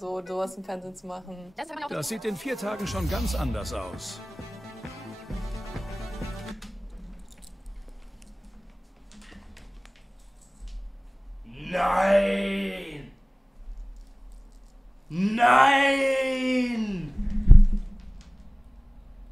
so sowas im Fernsehen zu machen. Das sieht in vier Tagen schon ganz anders aus. Nein! Nein!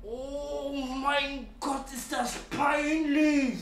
Oh mein Gott, ist das peinlich!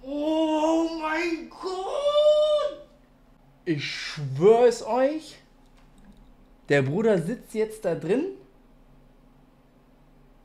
Oh mein Gott! Ich schwöre es euch. Der Bruder sitzt jetzt da drin.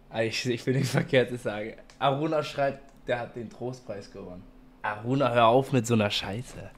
Ah, Ich, ich will nichts Verkehrtes sagen. Aruna schreibt, der hat den Trostpreis gewonnen. Aruna, hör auf mit so einer Scheiße.